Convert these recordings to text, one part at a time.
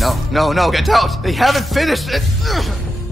No, no, no, get out! They haven't finished it!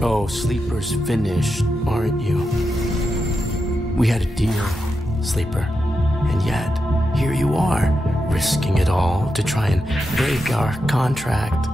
Oh, Sleeper's finished, aren't you? We had a deal, Sleeper. And yet, here you are, risking it all to try and break our contract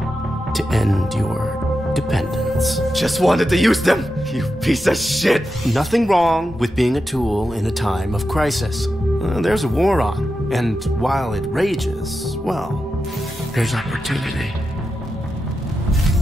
to end your dependence. Just wanted to use them, you piece of shit! Nothing wrong with being a tool in a time of crisis. Uh, there's a war on, and while it rages, well, there's opportunity.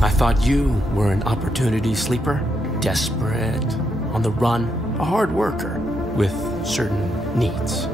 I thought you were an opportunity sleeper, desperate, on the run, a hard worker with certain needs.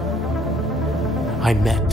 I met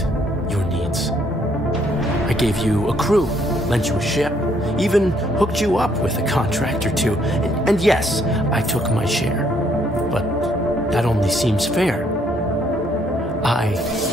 your needs. I gave you a crew, lent you a ship, even hooked you up with a contract or two. And, and yes, I took my share. But that only seems fair. I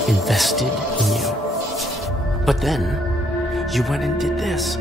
invested in you. But then you went and did this.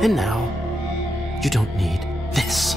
And now you don't need this.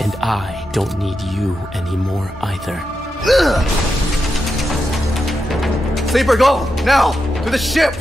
And I don't need you anymore either. Sleeper, go! Now! To the ship!